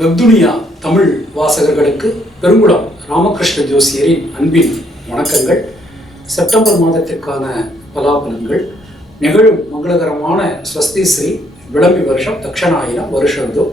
வெப்துனியா தமிழ் வாசகர்களுக்கு பெருங்குளம் ராமகிருஷ்ண ஜோசியரின் அன்பின் வணக்கங்கள். செப்டம்பர் மாதத்திற்கான பலாபலன்கள். நிகழும் மங்களகரமான ஸ்வஸ்தி ஸ்ரீ விளம்பி வருஷம் தக்ஷணாயிரம் வருஷந்தோ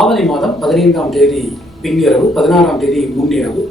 ஆவணி மாதம் பதினைந்தாம் தேதி பின்னிரவு பதினாறாம் தேதி முன்னிரவு.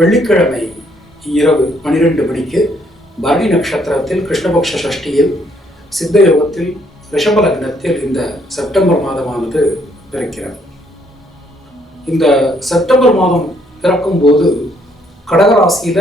வெள்ளிக்கிழமை இரவு பனிரெண்டு மணிக்கு பரணி நட்சத்திரத்தில் கிருஷ்ணபக்ஷ சஷ்டியில் சித்த யோகத்தில் ரிஷப லக்னத்தில் இந்த செப்டம்பர் மாதமானது பிறக்கிறது. இந்த செப்டம்பர் மாதம் பிறக்கும் போது கடகராசியில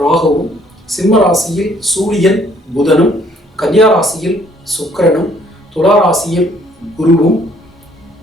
ராகுவும் சிம்ம ராசியில் சூரியன் புதனும் கன்னியா ராசியில் சுக்கிரனும் துலா ராசியில் குருவும்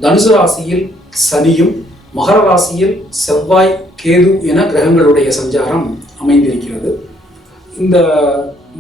தனுசு ராசியில் சனியும் மகர ராசியில் செவ்வாய் கேது என கிரகங்களுடைய சஞ்சாரம் அமைந்திருக்கிறது. இந்த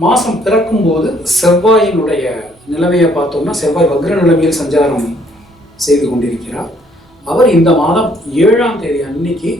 மாதம் பிறக்கும்போது செவ்வாயினுடைய நிலைமையை பார்த்தோம்னா செவ்வாய் வக்ர நிலைமையில் சஞ்சாரம் செய்து கொண்டிருக்கிறார். அவர் இந்த மாதம் ஏழாம் தேதி அன்னைக்கு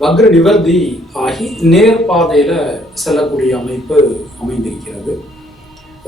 வக்ர நிவர்த்தி ஆகி நேர்பாதையில் செல்லக்கூடிய அமைப்பு அமைந்திருக்கிறது.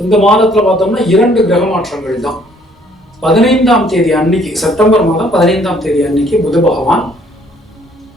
இந்த மாதத்தில் பார்த்தோம்னா இரண்டு கிரக மாற்றங்கள் தான். பதினைந்தாம் தேதி அன்னைக்கு செப்டம்பர் மாதம் பதினைந்தாம் தேதி அன்னைக்கு புத பகவான்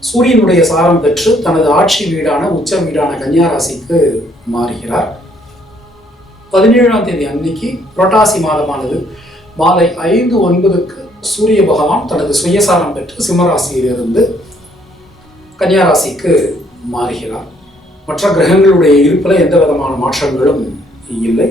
சூரியனுடைய சாரம் பெற்று தனது ஆட்சி வீடான உச்ச வீடான கன்னியாராசிக்கு மாறுகிறார். பதினேழாம் தேதி அன்னைக்கு புரட்டாசி மாதமானது. மாலை ஐந்து ஒன்பதுக்கு சூரிய பகவான் தனது சுயசாரம் பெற்று சிம்மராசியிலிருந்து கன்னியா ராசிக்கு மாறுகிறார். மற்ற கிரகங்களுடைய இருப்பில் எந்த விதமான மாற்றங்களும் இல்லை.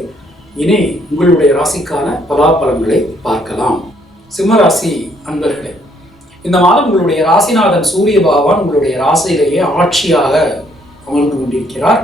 இனி உங்களுடைய ராசிக்கான பலாபலன்களை பார்க்கலாம். சிம்மராசி அன்பர்களே இந்த மாதம் உங்களுடைய ராசிநாதன் சூரிய பகவான் உங்களுடைய ராசியிலேயே ஆட்சியாக அமர்ந்து கொண்டிருக்கிறார்.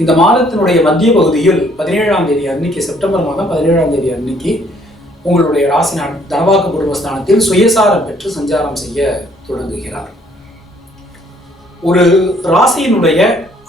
இந்த மாதத்தினுடைய மத்திய பகுதியில் பதினேழாம் தேதி அன்னைக்கு செப்டம்பர் மாதம் பதினேழாம் தேதி அன்னைக்கு உங்களுடைய ராசினா தனவாக்கு குடும்பஸ்தானத்தில் சுயசாரம் பெற்று சஞ்சாரம் செய்ய தொடங்குகிறார். ஒரு ராசியினுடைய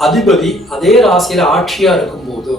அதிபதி அதே ராசியில் ஆட்சியாக இருக்கும்போது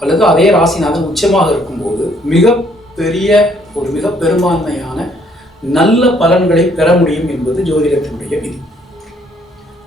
அல்லது அதே ராசிநாதன் உச்சமாக இருக்கும்போது மிக பெரிய ஒரு மிக பெரும்பான்மையான நல்ல பலன்களை பெற முடியும் என்பது ஜோதிடத்தினுடைய விதி.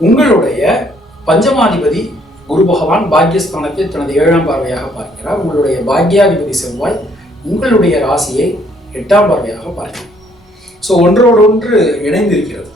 உங்களுடைய பஞ்சமாதிபதி குரு பகவான் பாக்யஸ்தானத்தில் தனது ஏழாம் பார்வையாக பார்க்கிறார். உங்களுடைய பாக்யாதிபதி செவ்வாய் உங்களுடைய ராசியை எட்டாம் பார்வையாக பார்க்கிறார் ஸோ ஒன்றோடு ஒன்று இணைந்திருக்கிறது.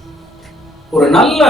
ஒரு நல்ல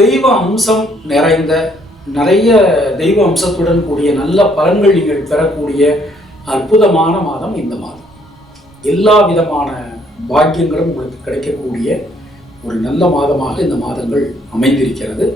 தெய்வ அம்சம் நிறைந்த நிறைய தெய்வ அம்சத்துடன் கூடிய நல்ல பலன்கள் நீங்கள் பெறக்கூடிய அற்புதமான மாதம் இந்த மாதம். எல்லா விதமான பாக்கியங்களும் உங்களுக்கு கிடைக்கக்கூடிய ஒரு நல்ல மாதமாக இந்த மாதங்கள் அமைந்திருக்கிறது.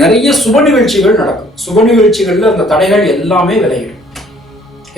நிறைய சுப நிகழ்ச்சிகள் நடக்கும். சுப நிகழ்ச்சிகளில் அந்த தடைகள் எல்லாமே விளையிடும்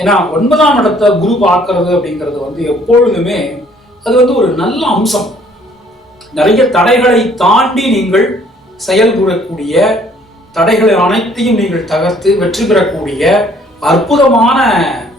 ஏன்னா ஒன்பதாம் இடத்தை குரு பார்க்கறது அப்படிங்கிறது வந்து எப்பொழுதுமே அது வந்து ஒரு நல்ல அம்சம். நிறைய தடைகளை தாண்டி நீங்கள் செயல்புறக்கூடிய தடைகளை அனைத்தையும் நீங்கள் தகர்த்து வெற்றி பெறக்கூடிய அற்புதமான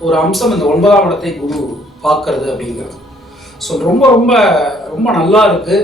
ஒரு அம்சம் இந்த ஒன்பதாம் இடத்தை குரு பார்க்கறது அப்படிங்கிறது. ஸோ ரொம்ப ரொம்ப ரொம்ப நல்லா இருக்கு.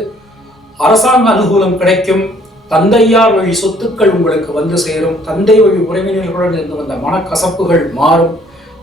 அரசாங்க அனுகூலம் கிடைக்கும். தந்தையார் வழி சொத்துக்கள் உங்களுக்கு வந்து சேரும். தந்தை வழி உறவினர்களுடன் இருந்து வந்த மனக்கசப்புகள் மாறும்.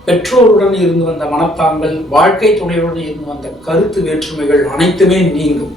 பெற்றோருடன் இருந்து வந்த மனப்பாங்கள் வாழ்க்கை துணையுடன் இருந்து வந்த கருத்து வேற்றுமைகள் அனைத்துமே நீங்கும்.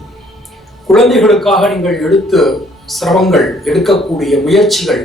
குழந்தைகளுக்காக நீங்கள் எடுத்து சிரமங்கள் எடுக்கக்கூடிய முயற்சிகள்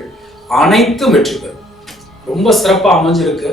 அனைத்தும் வெற்றி பெறும். ரொம்ப சிறப்பாக அமைஞ்சிருக்கு.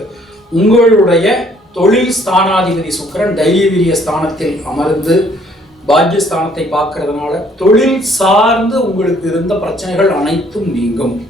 உங்களுடைய தொழில் ஸ்தானாதிபதி சுக்கரன் தைரியவீரிய ஸ்தானத்தில் அமர்ந்து பாக்கியஸ்தானத்தை பார்க்கறதுனால தொழில் சார்ந்து உங்களுக்கு இருந்த பிரச்சனைகள் அனைத்தும் நீங்கும்.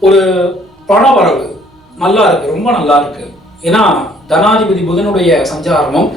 ஒரு பணவரவு நல்லா இருக்கு ரொம்ப நல்லா இருக்கு ஏன்னா தனாதிபதி புதனுடைய சஞ்சாரமும்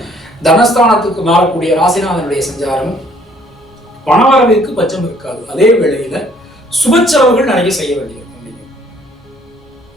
தனஸ்தானத்துக்கு மாறக்கூடிய ராசிநாதனுடைய சஞ்சாரமும் பணவரவிற்கு பட்சம் இருக்காது. அதே வேளையில சுபச்செலவுகள் நிறைய செய்ய வேண்டியிருக்கும்.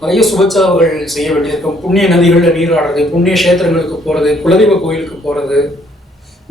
நிறைய சுபச்செலவுகள் செய்ய வேண்டியிருக்கும். புண்ணிய நதிகளில் நீராடுறது புண்ணிய கஷேத்திரங்களுக்கு போறது குலதெய்வ கோயிலுக்கு போறது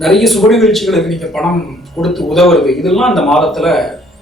நிறைய சுப நிகழ்ச்சிகளுக்கு நீங்க பணம் கொடுத்து உதவுறது இதெல்லாம் இந்த மாதத்துல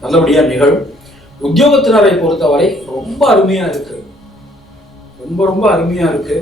நல்லபடியா நிகழும். உத்தியோகத்தினரை பொறுத்தவரை ரொம்ப அருமையா இருக்கு. ரொம்ப ரொம்ப அருமையா இருக்கு.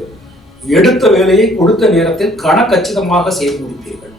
எடுத்த வேலையை கொடுத்த நேரத்தில் கணக்கச்சிதமாக செய்து முடிப்பீர்கள்.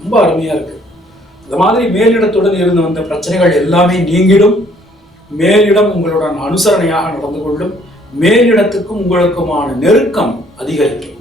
ரொம்ப அருமையா இருக்கு. இந்த மாதிரி மேலிடத்துடன் இருந்து வந்த பிரச்சனைகள் எல்லாமே நீங்கிடும். மேலிடம் உங்களுடன் அனுசரணையாக நடந்து கொள்ளும். மேலிடத்துக்கும் உங்களுக்குமான நெருக்கம் அதிகரிக்கும்.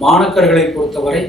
மாணக்கர்களை பொறுத்தவரை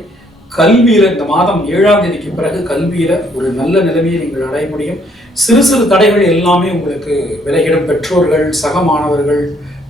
கல்வியில இந்த மாதம் ஏழாம் தேதிக்கு பிறகு கல்வியில ஒரு நல்ல நிலைமையை நீங்கள் அடைய முடியும். சிறு சிறு தடைகள் எல்லாமே உங்களுக்கு விலகிடும். பெற்றோர்கள் சக மாணவர்கள்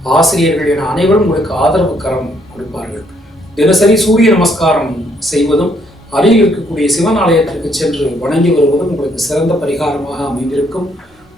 ஆசிரியர்கள் என அனைவரும் உங்களுக்கு ஆதரவு கரம் கொடுப்பார்கள். தினசரி சூரிய நமஸ்காரம் செய்வதும் அருகில் இருக்கக்கூடிய சிவன் ஆலயத்திற்கு சென்று வணங்கி வருவதும் உங்களுக்கு சிறந்த பரிகாரமாக அமைந்திருக்கும்.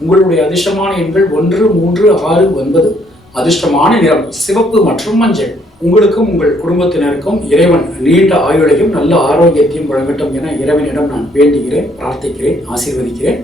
உங்களுடைய அதிர்ஷ்டமான எண்கள் ஒன்று மூன்று ஆறு ஒன்பது. அதிர்ஷ்டமான நிறம் சிவப்பு மற்றும் மஞ்சள். உங்களுக்கும் உங்கள் குடும்பத்தினருக்கும் இறைவன் நீண்ட ஆயுளையும் நல்ல ஆரோக்கியத்தையும் வழங்கட்டும் என இறைவனிடம் நான் வேண்டுகிறேன் பிரார்த்திக்கிறேன் ஆசீர்வதிக்கிறேன்.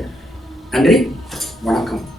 நன்றி வணக்கம்.